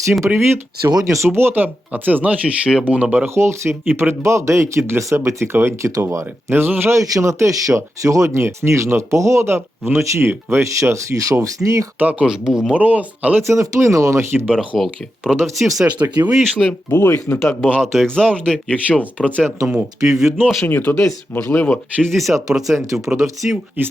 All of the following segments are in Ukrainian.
Всім привіт! Сьогодні субота, а це значить, що я був на барахолці і придбав деякі для себе цікавенькі товари. Незважаючи на те, що сьогодні сніжна погода, вночі весь час йшов сніг, також був мороз, але це не вплинуло на хід барахолки. Продавці все ж таки вийшли, було їх не так багато, як завжди. Якщо в процентному співвідношенні, то десь можливо 60% продавців із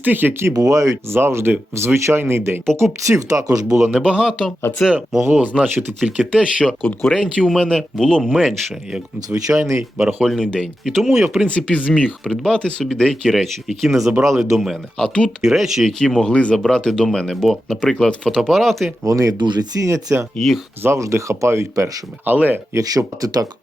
тих, які бувають завжди в звичайний день. Покупців також було небагато, а це могло значити тільки те, що конкурентів у мене було менше, як звичайний барахольний день. І тому я, в принципі, зміг придбати собі деякі речі, які не забрали до мене. А тут і речі, які могли забрати до мене. Бо, наприклад, фотоапарати вони дуже ціняться, їх завжди хапають першими. Але якщо ти так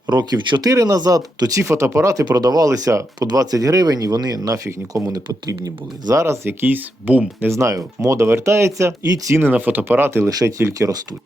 років 4 назад, то ці фотоапарати продавалися по 20 гривень, і вони нафіг нікому не потрібні були. Зараз якийсь бум. Не знаю, мода вертається, і ціни на фотоапарати лише тільки ростуть.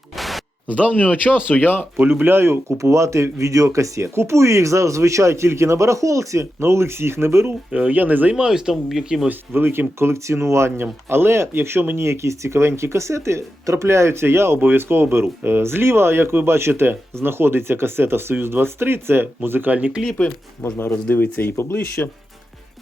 З давнього часу я полюбляю купувати відеокасет. Купую їх зазвичай тільки на барахолці, на Олексі їх не беру. Е, Я не займаюся там якимось великим колекціонуванням. Але якщо мені якісь цікавенькі касети трапляються, я обов'язково беру. Е, Зліва, як ви бачите, знаходиться касета Союз 23. Це музикальні кліпи. Можна роздивитися її поближче,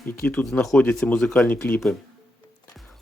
які тут знаходяться музикальні кліпи.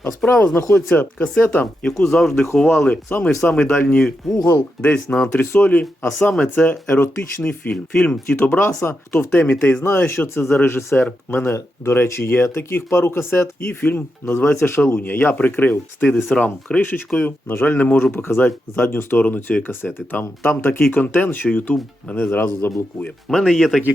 А справа знаходиться касета, яку завжди ховали саме в самий дальній вугол, десь на антресолі. А саме це еротичний фільм. Фільм Тіто Браса. Хто в темі, той знає, що це за режисер. У мене, до речі, є таких пару касет. І фільм називається Шалунія. Я прикрив стид і срам кришечкою. На жаль, не можу показати задню сторону цієї касети. Там, там такий контент, що YouTube мене зразу заблокує. У мене є такі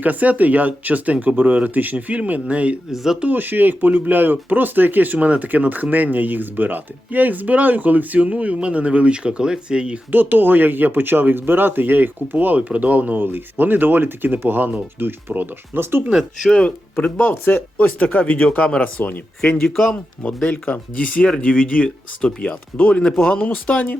касети. Я частенько беру еротичні фільми, не за того, що я їх полюбляю. Просто якесь у мене таке натхнення їх збирати. Я їх збираю, колекціоную. У мене невеличка колекція їх. До того як я почав їх збирати, я їх купував і продавав на Олексі. Вони доволі таки непогано йдуть в продаж. Наступне, що я придбав, це ось така відеокамера Sony. Handycam, моделька DCR DVD 105. В доволі непоганому стані,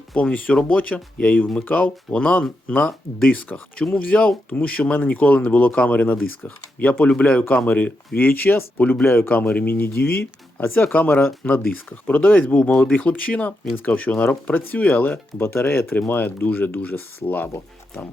повністю робоча. Я її вмикав. Вона на дисках. Чому взяв? Тому що в мене ніколи не було камери на дисках. Я полюбляю камери VHS, полюбляю камери Mini-DV. А ця камера на дисках. Продавець був молодий хлопчина. Він сказав, що вона працює, але батарея тримає дуже-дуже слабо. Там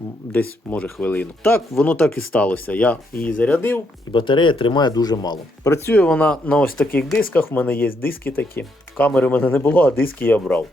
десь може хвилину. Так, воно так і сталося. Я її зарядив, і батарея тримає дуже мало. Працює вона на ось таких дисках. В мене є диски такі. Камери в мене не було, а диски я брав.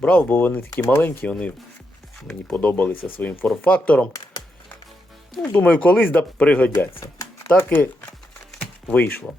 Брав, бо вони такі маленькі, вони мені подобалися своїм форм-фактором. Ну, думаю, колись да пригодяться. Так і вийшло.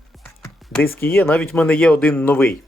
Диски є, навіть в мене є один новий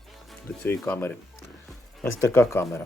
до цієї камери. Ось така камера.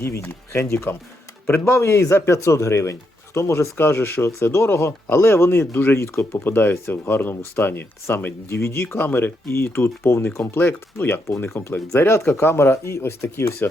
DVD, Handycam. Придбав я її за 500 гривень. Хто може скаже, що це дорого, але вони дуже рідко попадаються в гарному стані. Саме DVD камери. І тут повний комплект. Ну як повний комплект? Зарядка, камера і ось такий ось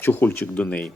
чохольчик до неї.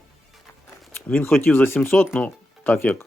Він хотів за 700, ну так як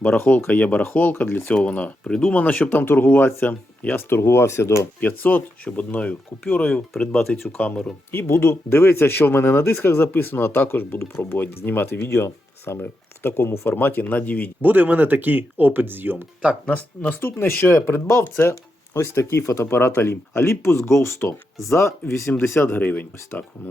барахолка є барахолка, для цього вона придумана, щоб там торгуватися. Я сторгувався до 500, щоб одною купюрою придбати цю камеру. І буду дивитися, що в мене на дисках записано, а також буду пробувати знімати відео саме в такому форматі на DVD. Буде в мене такий опит зйомки. Так, нас- наступне, що я придбав, це ось такий фотоапарат Olympus. Olympus Go 100 за 80 гривень. Ось так воно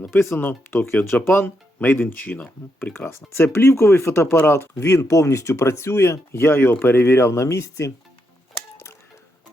написано. Tokyo Japan. Made in China. Ну, Прекрасно. Це плівковий фотоапарат, він повністю працює. Я його перевіряв на місці.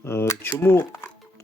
Е, Чому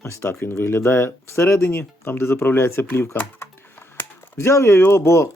ось так він виглядає всередині, там де заправляється плівка. Взяв я його, бо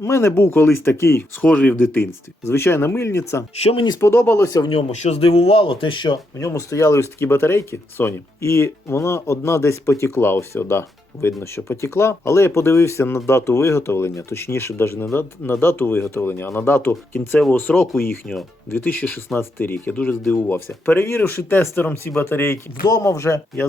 в мене був колись такий схожий в дитинстві. Звичайна мильниця. Що мені сподобалося в ньому, що здивувало, те, що в ньому стояли ось такі батарейки Sony, і вона одна десь потекла. Ось сюди. Видно, що потекла. Але я подивився на дату виготовлення, точніше, навіть не на- дату виготовлення, а на дату кінцевого сроку їхнього 2016 рік. Я дуже здивувався. Перевіривши тестером ці батарейки вдома вже, я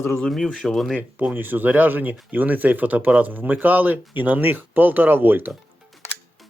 зрозумів, що вони повністю заряджені, і вони цей фотоапарат вмикали, і на них 1,5 вольта.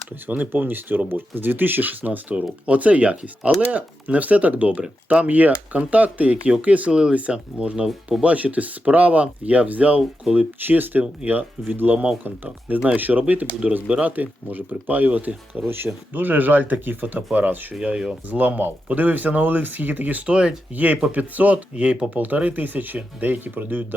Тобто вони повністю робочі з 2016 року. Оце якість. Але не все так добре. Там є контакти, які окислилися. Можна побачити справа. Я взяв, коли чистив, я відламав контакт. Не знаю, що робити, буду розбирати, може припаювати. Коротше, дуже жаль такий фотоапарат, що я його зламав. Подивився на Олик, скільки такі стоять. Є і по 500, є і по полтори тисячі, деякі продають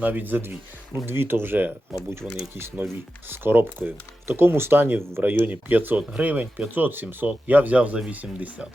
навіть за дві. Ну, дві то вже, мабуть, вони якісь нові з коробкою. В такому стані в районі 500 гривень, 500-700. Я взяв за 80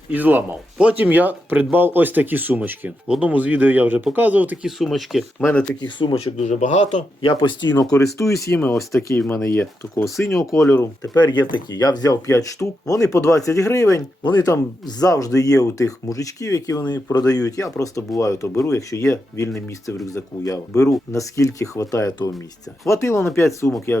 і зламав. Потім я придбав ось такі сумочки. В одному з відео я вже показував такі сумочки. У мене таких сумочок дуже багато. Я постійно користуюсь їми. Ось такі в мене є такого синього кольору. Тепер є такі. Я взяв 5 штук. Вони по 20 гривень. Вони там завжди є у тих мужичків, які вони продають. Я просто буваю то беру, якщо є вільне місце в рюкзаку. Я беру наскільки хватає того місця. Хватило на 5 сумок, я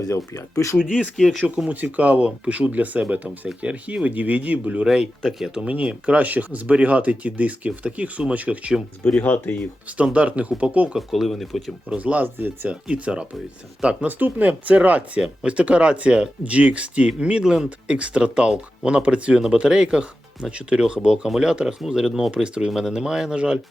взяв 5. Пишу диски, якщо кому цікаво. Пишу для себе там всякі архіви, DVD, Blu-ray, таке. То мені краще зберігати ті диски в таких сумочках, чим зберігати їх в стандартних упаковках, коли вони потім розлазяться і царапаються. Так, наступне це рація. Ось така рація GXT Midland Extra Talk. Вона працює на батарейках. На чотирьох або акумуляторах, ну зарядного пристрою в мене немає, на жаль.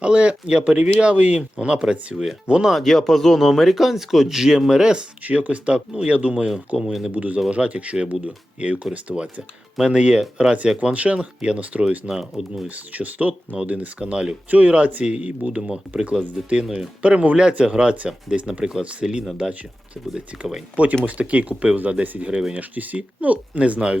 Але я перевіряв її, вона працює. Вона діапазону американського GMRS, чи якось так. Ну я думаю, кому я не буду заважати, якщо я буду нею користуватися. У мене є рація Кваншенг, я настроюсь на одну із частот, на один із каналів цієї рації, і будемо, наприклад, з дитиною перемовлятися, гратися десь, наприклад, в селі на дачі. Це буде цікавенько. Потім ось такий купив за 10 гривень HTC. Ну, не знаю,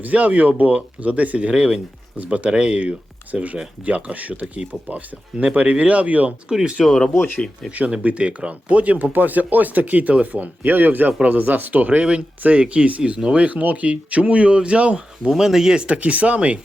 взяв його, бо за 10 гривень з батареєю. Це вже дяка, що такий попався. Не перевіряв його, скоріше всього, робочий, якщо не битий екран. Потім попався ось такий телефон. Я його взяв, правда, за 100 гривень. Це якийсь із нових Nokia. Чому його взяв? Бо в мене є такий самий.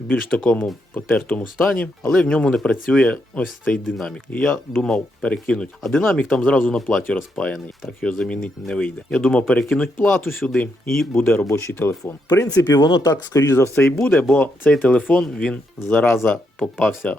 В більш такому потертому стані, але в ньому не працює ось цей динамік. І я думав перекинути. А динамік там зразу на платі розпаяний, так його замінити не вийде. Я думав перекинути плату сюди і буде робочий телефон. В принципі, воно так скоріш за все і буде, бо цей телефон він зараза попався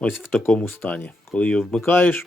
ось в такому стані. Коли його вмикаєш,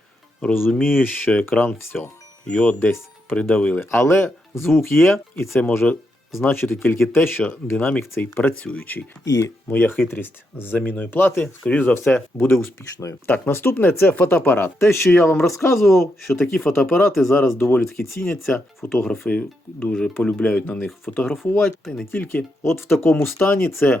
розумієш, що екран все, його десь придавили. Але звук є, і це може значити тільки те, що динамік цей працюючий. І моя хитрість з заміною плати, скоріш за все, буде успішною. Так, наступне це фотоапарат. Те, що я вам розказував, що такі фотоапарати зараз доволі таки ціняться. Фотографи дуже полюбляють на них фотографувати, та й не тільки. От в такому стані це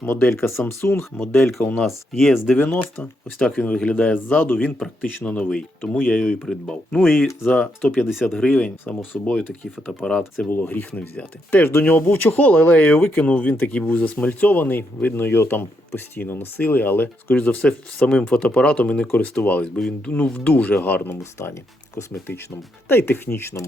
моделька Samsung. Моделька у нас ES90. Ось так він виглядає ззаду. Він практично новий, тому я його і придбав. Ну і за 150 гривень, само собою, такий фотоапарат це було гріх не взяти. Теж до нього був чохол, але я його викинув. Він такий був засмальцьований. Видно, його там постійно носили, але скоріш за все самим фотоапаратом і не користувались, бо він ну в дуже гарному стані, косметичному та й технічному.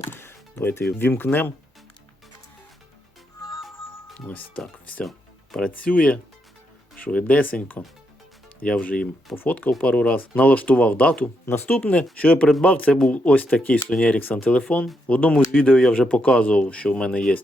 Давайте його вімкнемо. Ось так, все. Працює швидесенько. Я вже їм пофоткав пару раз, налаштував дату. Наступне, що я придбав, це був ось такий Sony Ericsson телефон. В одному з відео я вже показував, що в мене є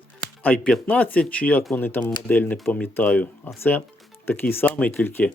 i15, чи як вони там модель не пам'ятаю. А це такий самий, тільки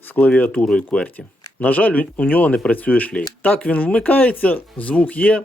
з клавіатурою QWERTY. На жаль, у нього не працює шлейф. Так він вмикається, звук є,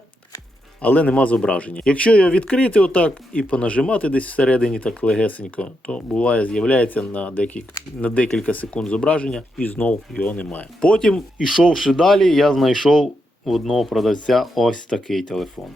але нема зображення. Якщо його відкрити отак і понажимати десь всередині так легесенько, то буває, з'являється на декілька, на декілька секунд зображення і знов його немає. Потім, ішовши далі, я знайшов у одного продавця ось такий телефон.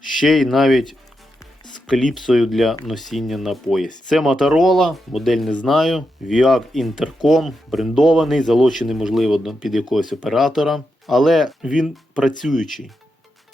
Ще й навіть кліпсою для носіння на пояс. Це Motorola, модель не знаю. VIAG Intercom, брендований, залочений, можливо, під якогось оператора. Але він працюючий.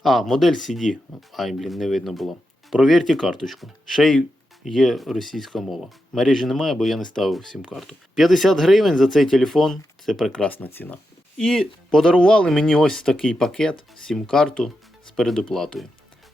А, модель CD. Ай, блін, не видно було. Провірте карточку. Ще й є російська мова. Мережі немає, бо я не ставив сім карту. 50 гривень за цей телефон це прекрасна ціна. І подарували мені ось такий пакет, сім-карту з передоплатою.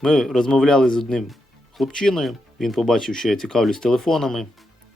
Ми розмовляли з одним хлопчиною. Він побачив, що я цікавлюсь телефонами.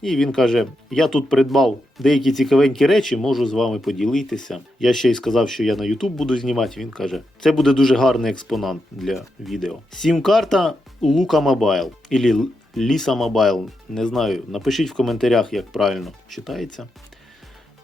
І він каже: Я тут придбав деякі цікавенькі речі, можу з вами поділитися. Я ще й сказав, що я на YouTube буду знімати. Він каже, це буде дуже гарний експонат для відео. Сім-карта Лука Mobile ілі Ліса Mobile. Не знаю. Напишіть в коментарях, як правильно читається.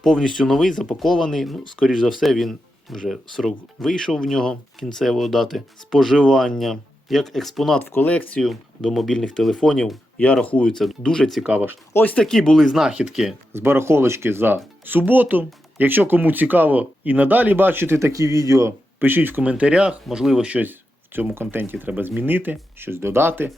Повністю новий, запакований. Ну, скоріш за все, він вже срок вийшов в нього кінцевої дати споживання. Як експонат в колекцію до мобільних телефонів, я рахую це дуже цікаво. Ось такі були знахідки з барахолочки за суботу. Якщо кому цікаво і надалі бачити такі відео, пишіть в коментарях, можливо, щось в цьому контенті треба змінити, щось додати.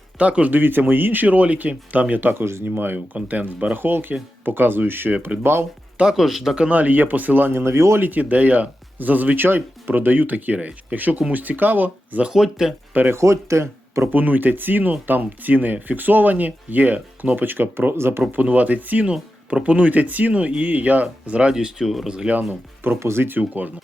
Також дивіться мої інші ролики. Там я також знімаю контент з барахолки, показую, що я придбав. Також на каналі є посилання на Віоліті, де я зазвичай продаю такі речі. Якщо комусь цікаво, заходьте, переходьте, пропонуйте ціну, там ціни фіксовані, є кнопочка про запропонувати ціну. Пропонуйте ціну, і я з радістю розгляну пропозицію кожну.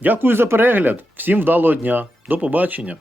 Дякую за перегляд, всім вдалого дня, до побачення.